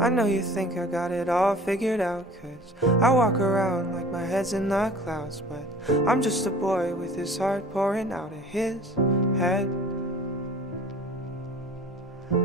I know you think I got it all figured out, cause I walk around like my head's in the clouds, but I'm just a boy with his heart pouring out of his head.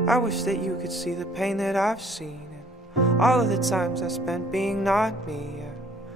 I wish that you could see the pain that I've seen and all of the times I spent being not me.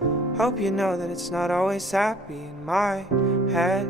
I hope you know that it's not always happy in my head.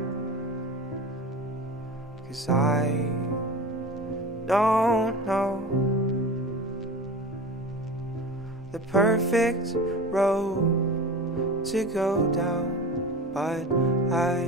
Cause I don't know the perfect road to go down, but I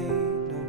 know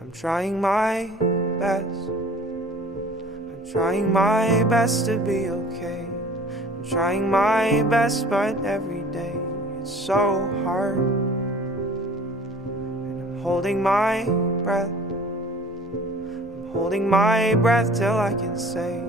I'm trying my best. I'm trying my best to be okay. I'm trying my best, but every day it's so hard. And I'm holding my breath holding my breath till I can say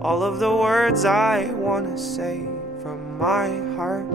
all of the words I want to say from my heart.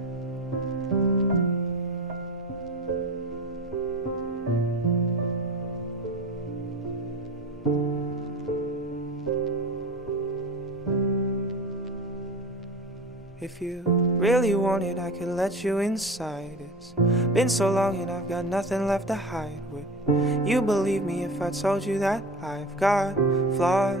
If you really wanted, I could let you inside. It's been so long and I've got nothing left to hide. Would you believe me if I told you that I've got flaws?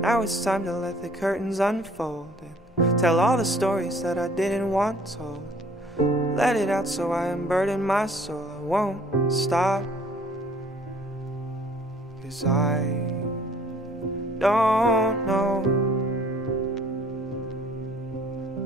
Now it's time to let the curtains unfold and tell all the stories that I didn't want told. Let it out so I unburden my soul. I won't stop. Cause I don't know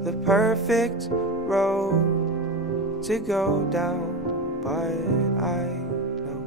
the perfect road to go down, but I know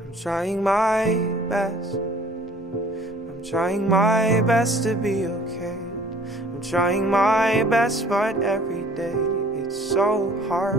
I'm trying my best. I'm trying my best to be okay. I'm trying my best, but every day it's so hard.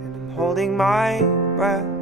And I'm holding my breath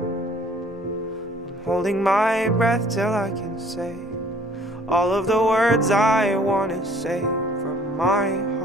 holding my breath till I can say all of the words I want to say from my heart.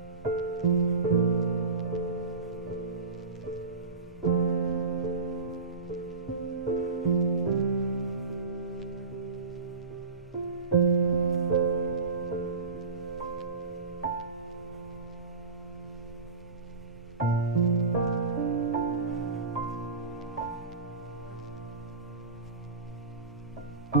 I'm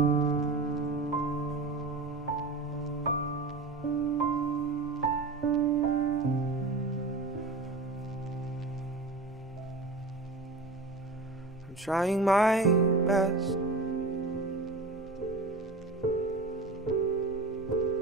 trying my best.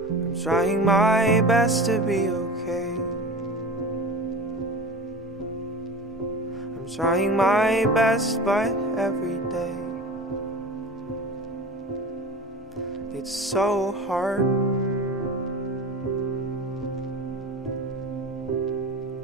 I'm trying my best to be okay. I'm trying my best, but every day it's so hard.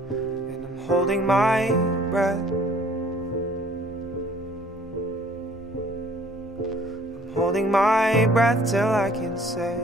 And I'm holding my breath. I'm holding my breath till I can say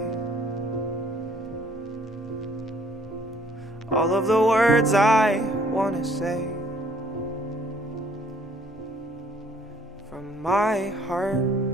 all of the words I want to say from my heart.